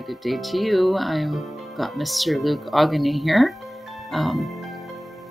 good day to you. I've got Mr. Luke Ogony here um,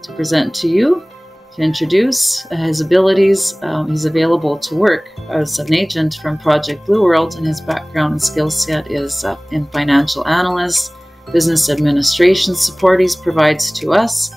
to present to you, to introduce his abilities. Um, he's available to work as an agent from Project Blue World, and his background and skill set is uh, in financial analyst, business administration support he provides to us,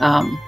um,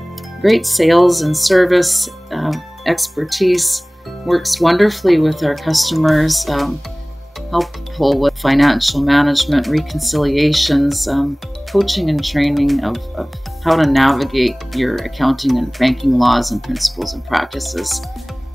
great sales and service uh, expertise, works wonderfully with our customers. Um, with financial management, reconciliations, um, coaching and training of, of, how to navigate your accounting and banking laws and principles and practices.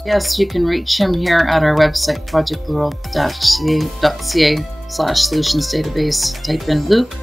Yes, you can reach him here at our website, projectblueworld.ca slash solutions database. Type in Luke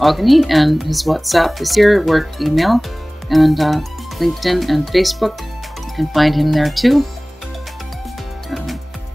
Ogony and his WhatsApp is here, work email, and uh, LinkedIn and Facebook. You can find him there too.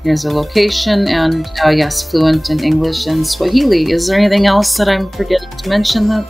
Here's a location, and uh, yes, fluent in English and Swahili. Is there anything else that I'm forgetting to mention, Luke?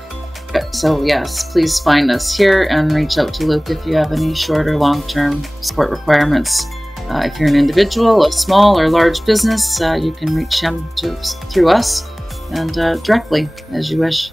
So, yes, please find us here and reach out to Luke if you have any short or long term support requirements. Uh, if you're an individual, a small or large business, uh, you can reach him to, through us and uh, directly as you wish.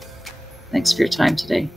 Thanks for your time today.